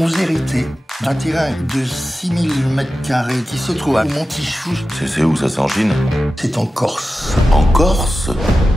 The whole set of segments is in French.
Vous héritez d'un terrain de 6000 mètres carrés qui se trouve à Montichou. C'est où ça, c'est en Chine C'est en Corse. En Corse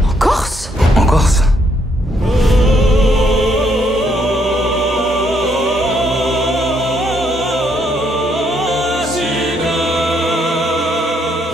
En Corse? En Corse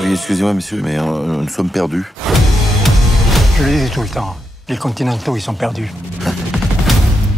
Oui, excusez-moi, monsieur, mais euh, nous sommes perdus. Je le dis tout le temps. Les continentaux, ils sont perdus.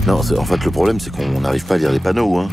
Non, c'est- en fait, le problème, c'est qu'on n'arrive pas à lire les panneaux, hein.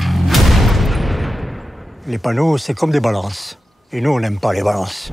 Les panneaux, c'est comme des balances. Et nous, on n'aime pas les balances.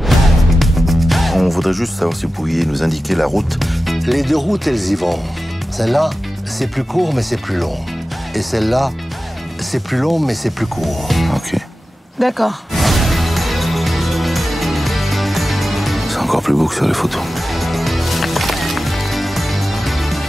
On voudrait juste savoir si vous pouviez nous indiquer la route. Les deux routes, elles y vont. Celle-là, c'est plus court, mais c'est plus long. Et celle-là, c'est plus long, mais c'est plus court. Ok. D'accord. C'est encore plus beau que sur les photos.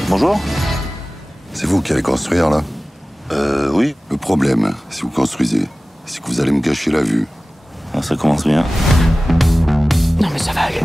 Bonjour C'est vous qui allez construire, là Euh, oui. Le problème, si vous construisez, c'est que vous allez me gâcher la vue. Ah, ça commence bien. Non mais ça va aller.